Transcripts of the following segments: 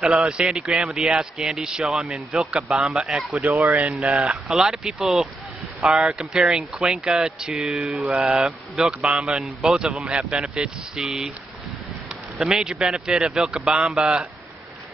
Hello, it's Andy Graham of the Ask Andy Show. I'm in Vilcabamba, Ecuador, and uh, a lot of people are comparing Cuenca to uh, Vilcabamba, and both of them have benefits. The the major benefit of Vilcabamba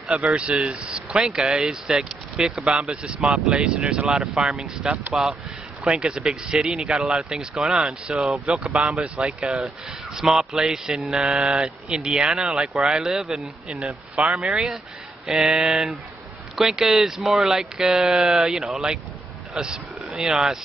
uh, versus Cuenca is that Vilcabamba is a small place and there's a lot of farming stuff, while Cuenca is a big city and you got a lot of things going on. So Vilcabamba is like a small place in uh, Indiana, like where I live, in, in the farm area. And Cuenca is more like, uh, you know, like, a, you know, a,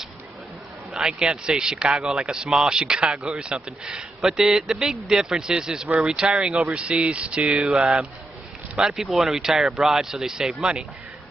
I can't say Chicago, like a small Chicago or something. But the, the big difference is, is we're retiring overseas to, uh, a lot of people want to retire abroad so they save money.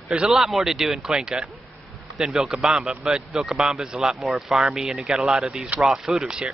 There's a lot more to do in Cuenca than Vilcabamba, but Vilcabamba is a lot more farmy and you got a lot of these raw fooders here.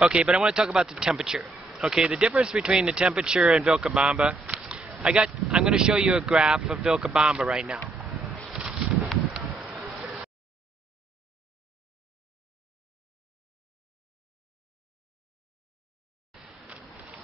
Okay, but I want to talk about the temperature. Okay, the difference between the temperature and Vilcabamba, I got, I'm going to show you a graph of Vilcabamba right now.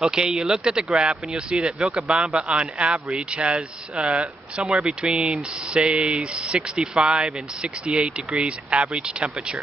Okay, you looked at the graph and you'll see that Vilcabamba on average has uh, somewhere between say 65 and 68 degrees average temperature.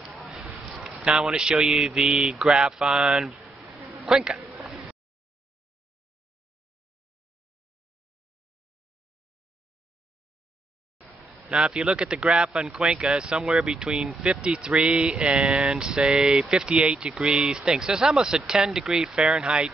Now I want to show you the graph on Cuenca. Now if you look at the graph on Cuenca, somewhere between 53 and say 58 degrees things. So it's almost a 10 degree Fahrenheit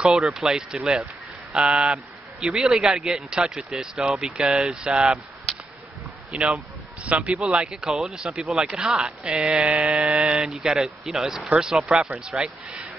colder place to live. Um, you really got to get in touch with this though because um, you know some people like it cold and some people like it hot. And you got to you know it's personal preference right?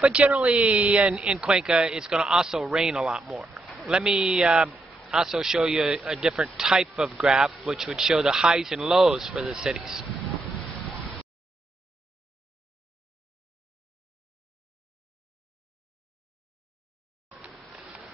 But generally in, in Cuenca it's going to also rain a lot more. Let me uh, also show you a, a different type of graph which would show the highs and lows for the cities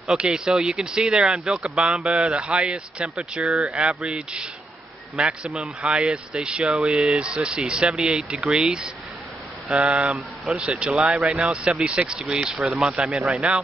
Okay, so you can see there on Vilcabamba, the highest temperature, average, maximum, highest they show is, let's see, 78 degrees. Um, what is it, July right now? 76 degrees for the month I'm in right now.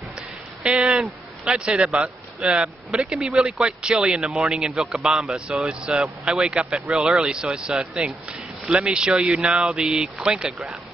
And I'd say that about, uh, but it can be really quite chilly in the morning in Vilcabamba, so it's, uh, I wake up at real early, so it's a thing. Let me show you now the Cuenca graph.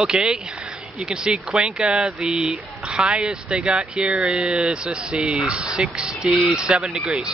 Okay, you can see Cuenca, the highest they got here is, let's see, 67 degrees.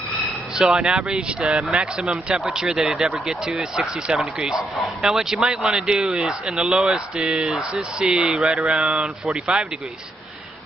So on average, the maximum temperature that it'd ever get to is 67 degrees. Now what you might want to do is, and the lowest is, let's see, right around 45 degrees.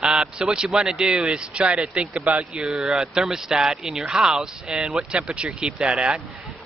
Uh, so what you want to do is try to think about your uh, thermostat in your house and what temperature keep that at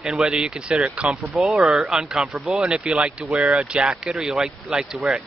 and whether you consider it comfortable or uncomfortable and if you like to wear a jacket or you like, like to wear it.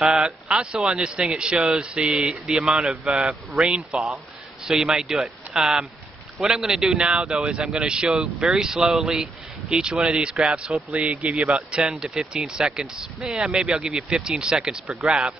Uh, also on this thing it shows the, the amount of uh, rainfall, so you might do it. Um, what I'm going to do now though is I'm going to show very slowly each one of these graphs, hopefully give you about 10 to 15 seconds, yeah, maybe I'll give you 15 seconds per graph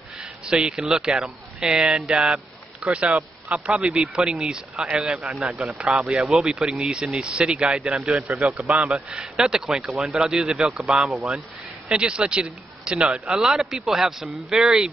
so you can look at them. And uh, course I'll I'll probably be putting these, I, am not going to probably, I will be putting these in the city guide that I'm doing for Vilcabamba. Not the Cuenca one, but I'll do the Vilcabamba one. And just let you to know, a lot of people have some very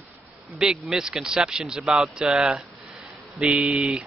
big misconceptions about uh, the,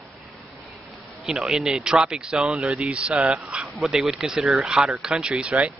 you know, in the tropic zone or these, uh, what they would consider hotter countries, right?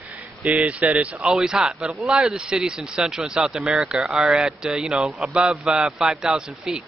is that it's always hot. But a lot of the cities in Central and South America are at, uh, you know, above uh, 5,000 feet.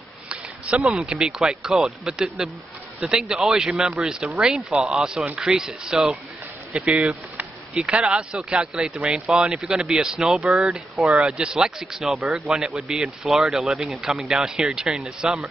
Some of them can be quite cold, but the, the, the thing to always remember is the rainfall also increases. So if you you kind of also calculate the rainfall, and if you're going to be a snowbird or a dyslexic snowbird, one that would be in Florida living and coming down here during the summer,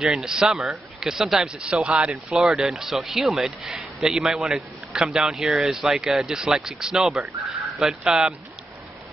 during the summer, because sometimes it's so hot in Florida and so humid that you might want to come down here as like a dyslexic snowbird. But um,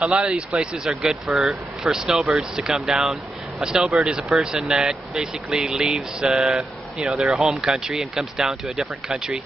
a lot of these places are good for for snowbirds to come down a snowbird is a person that basically leaves uh, you know their home country and comes down to a different country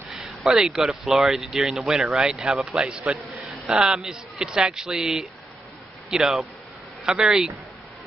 or they go to Florida during the winter right and have a place but um, it's, it's actually you know a very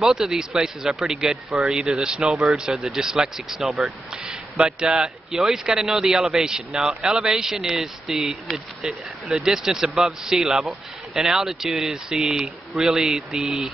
both of these places are pretty good for either the snowbirds or the dyslexic snowbird. But uh, you always got to know the elevation. Now, elevation is the, the, the distance above sea level, and altitude is the really the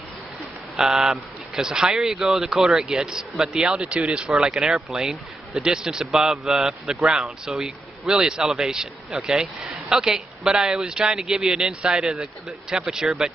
because the higher you go, the colder it gets. But the altitude is for like an airplane, the distance above uh, the ground. So you, really, it's elevation. Okay, okay. But I was trying to give you an insight of the, the temperature, but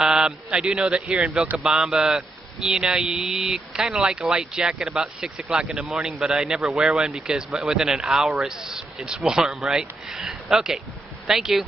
um, I do know that here in Vilcabamba, you know, you kind of like a light jacket about 6 o'clock in the morning, but I never wear one because within an hour it's, it's warm, right? Okay, thank you.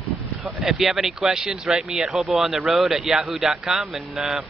If you have any questions, write me at hoboontheroad at yahoo.com, and uh,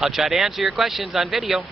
I'll try to answer your questions on video.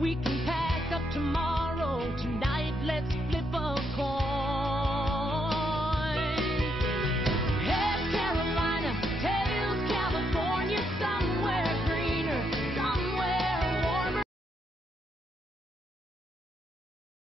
We can pack up tomorrow.